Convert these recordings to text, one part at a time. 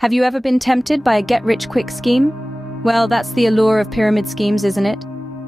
Have you ever been tempted by a get-rich-quick scheme? Well, that's the allure of pyramid schemes, isn't it?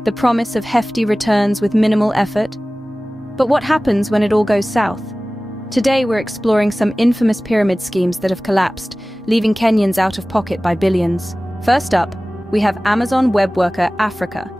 The promise of hefty returns with minimal effort. But what happens when it all goes south? Today we're exploring some infamous pyramid schemes that have collapsed, leaving Kenyans out of pocket by billions. First up, we have Amazon web worker Africa.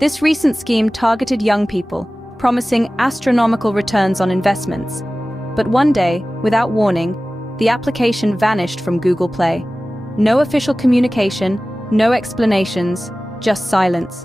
This recent scheme targeted young people, promising astronomical returns on investments. But one day, without warning, the application vanished from Google Play. No official communication, no explanations, just silence.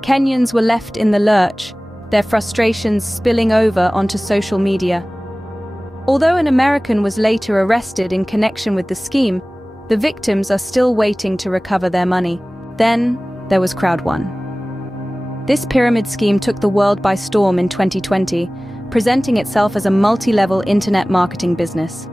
Kenyans were left in the lurch, their frustrations spilling over onto social media. Although an American was later arrested in connection with the scheme, the victims are still waiting to recover their money. Then, there was Crowd One. This pyramid scheme took the world by storm in 2020, presenting itself as a multi-level internet marketing business.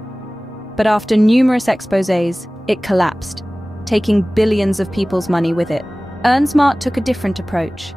But after numerous exposés, it collapsed, taking billions of people's money with it. EarnSmart took a different approach.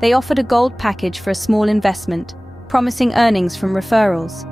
They offered a gold package for a small investment, promising earnings from referrals.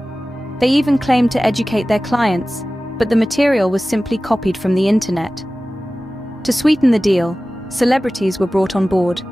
They even claimed to educate their clients, but the material was simply copied from the internet. To sweeten the deal, celebrities were brought on board.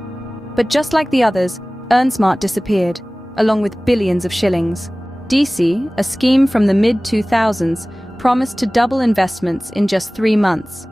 But just like the others, EarnSmart disappeared, along with billions of shillings. DECI, a scheme from the mid-2000s, promised to double investments in just three months.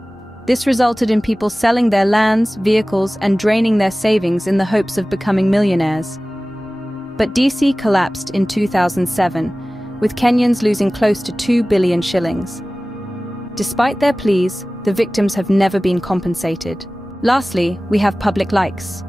This resulted in people selling their lands, vehicles, and draining their savings in the hopes of becoming millionaires. But DECI collapsed in 2007, with Kenyans losing close to 2 billion shillings. Despite their pleas, the victims have never been compensated. Lastly, we have public likes.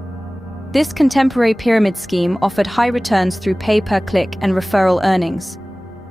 This contemporary pyramid scheme offered high returns through pay-per-click and referral earnings.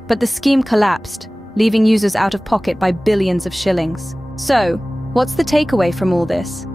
But the scheme collapsed, leaving users out of pocket by billions of shillings. So, what's the takeaway from all this?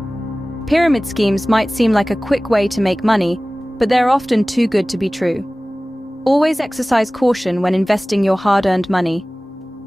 Pyramid schemes might seem like a quick way to make money, but they're often too good to be true. Always exercise caution when investing your hard-earned money.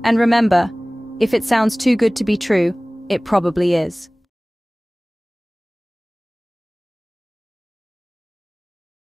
And remember, if it sounds too good to be true, it probably is.